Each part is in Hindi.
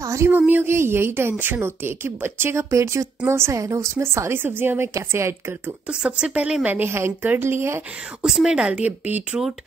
सारी मम्मियों की यही टेंशन होती है कि बच्चे का पेट जो इतना सा है ना, उसमें सारी सब्ज़ियाँ मैं कैसे ऐड कर दूँ? तो सबसे पहले मैंने हैंग कर ली है, उसमें डाल दिए बीट रूट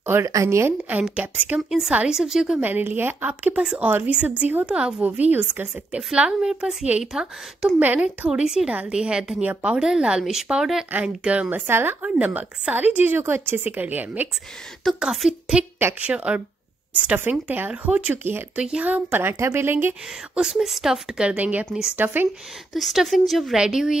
और अनियन एंड कैप्सिकम इन सारी सब्जियों को मैंने लिया है। आपके पास और भी सब्ज़ी हो तो आप वो भी यूज़ कर सकते हैं। फ़िलहाल मेरे पास यही था। तो मैंने थोड़ी सी डाल दी है धनिया पाउडर लाल मिर्च पाउडर एंड गर्म मसाला और नमक। सारी चीज़ों को अच्छे से कर लिया है मिक्स तो काफ़ी थिक टेक्सचर और स्टफिंग तैयार हो चुकी है। तो यहाँ हम पराठा बेलेंगे, उसमें स्टफ्ड कर देंगे अपनी स्टफिंग तो स्टफिंग जब रेडी हुई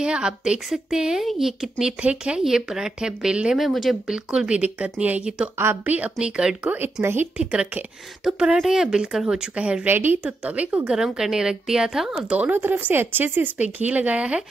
है, आप देख सकते हैं, ये कितनी थिक है। ये पराठे बेलने में मुझे बिल्कुल भी दिक्कत नहीं आएगी। तो आप भी अपनी कर्ड को इतना ही थिक रखें। तो पराठा यहाँ बिलकर हो चुका है रेडी तो तवे को गर्म करने रख दिया था। और दोनों तरफ़ से अच्छे से इस पर घी लगाया है।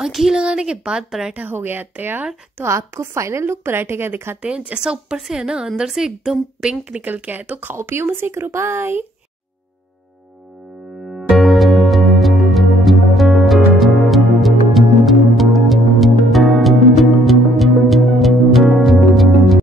और घी लगाने के बाद पराठा हो गया तैयार। तो आपको फाइनल लुक पराठे का दिखाते हैं। जैसा ऊपर से है ना, अंदर से एकदम पिंक निकल के आए तो खाओ Hope you must say goodbye.